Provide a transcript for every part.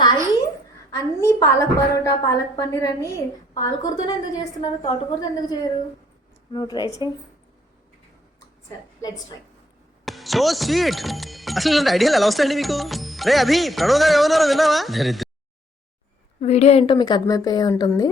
సాయి అన్ని పాలక్ పరోటా పాలక్ పన్నీర్ అని పాలకూరతోనే ఎందుకు చేస్తున్నారు? తోటకూరతో ఎందుకు చేయరు? నువ్వు ట్రై చేయి. సరే లెట్స్ ట్రై సో స్వీట్ అసలు ఇలాంటి ఐడియాలు ఎలా వస్తాయండి మీకు? రే అభి ప్రణవ్ గారు ఏమన్నారో విన్నావా? వీడియో ఏంటో మీకు అర్థమైపోయే ఉంటుంది.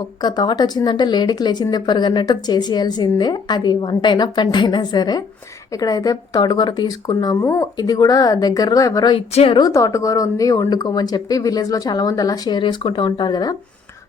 ఒక్క థాట్ వచ్చిందంటే లేడీకి లేచిందే పరుగన్నట్టు చేసేయాల్సిందే. అది వంట అయినా పెంట అయినా సరే. ఇక్కడైతే తోటకూర తీసుకున్నాము ఇది కూడా దగ్గరలో ఎవరో ఇచ్చారు తోటకూర ఉంది వండుకోమని చెప్పి విలేజ్లో చాలామంది అలా షేర్ చేసుకుంటూ ఉంటారు కదా.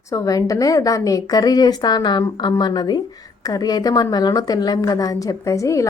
సో వెంటనే దాన్ని కర్రీ చేస్తా అని అమ్- అమ్మ అన్నది. కర్రీ అయితే మనం ఎలానో తినలేం కదా అని చెప్పేసి ఇలా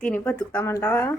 తిని బతుకుతామంటావా?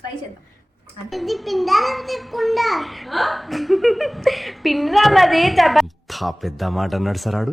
ట్రై చేద్దాం. పెద్ద మాట అన్నాడు సరాడు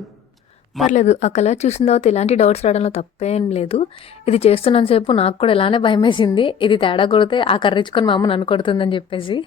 పర్లేదు ఆ కలర్ చూసిన తర్వాత ఇలాంటి డౌట్స్ రావడంలో తప్పేం లేదు. ఇది చేస్తున్నంతసేపు నాకు కూడా ఇలానే భయం వేసింది ఇది తేడా కొడితే ఆ కర్రించుకొని మా అమ్మ నన్ను కొడుతుందని చెప్పేసి.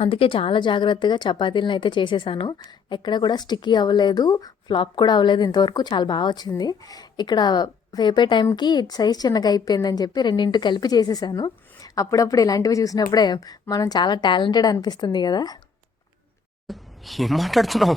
అందుకే చాలా జాగ్రత్తగా చపాతీలను అయితే చేసేసాను. ఎక్కడ కూడా స్టిక్కీ అవ్వలేదు ఫ్లాప్ కూడా అవ్వలేదు. ఇంతవరకు చాలా బాగా వచ్చింది. ఇక్కడ వేపే టైంకి సైజ్ చిన్నగా అయిపోయిందని చెప్పి రెండింటి కలిపి చేసేసాను. అప్పుడప్పుడు ఇలాంటివి చూసినప్పుడే మనం చాలా టాలెంటెడ్ అనిపిస్తుంది కదా. ఏం మాట్లాడుతున్నావు?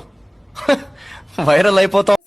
వైరల్ అయిపోతాం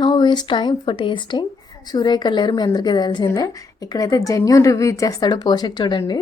no waste time for tasting. Surya ఇక్కడ లేరు మీ అందరికీ తెలిసిందే. ఇక్కడైతే జెన్యున్ రివ్యూ ఇచ్చేస్తాడు పోషక్ చూడండి.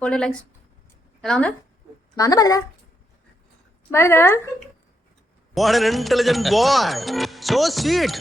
ఫోల్డ్ లైక్స్ ఎలా ఉందా? బాగుందా బాలేదా? బాలేదా? What unintelligent boy so sweet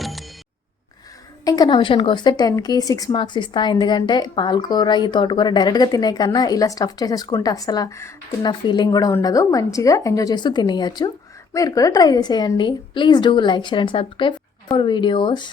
ఇంకా నా విషయానికి వస్తే టెన్కి సిక్స్ మార్క్స్ ఇస్తా. ఎందుకంటే పాలకూర ఈ తోటకూర డైరెక్ట్గా తినే కన్నా ఇలా స్టఫ్ చేసేసుకుంటే అస్సలు తిన్న ఫీలింగ్ కూడా ఉండదు. మంచిగా ఎంజాయ్ చేస్తూ తినేయచ్చు. మీరు కూడా ట్రై చేసేయండి. Please do like share and subscribe for videos